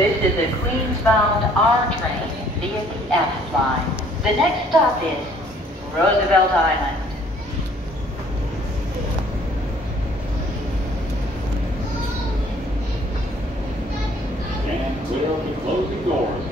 This is a Queens-bound R train via the F line. The next stop is Roosevelt Island. And we'll be closing doors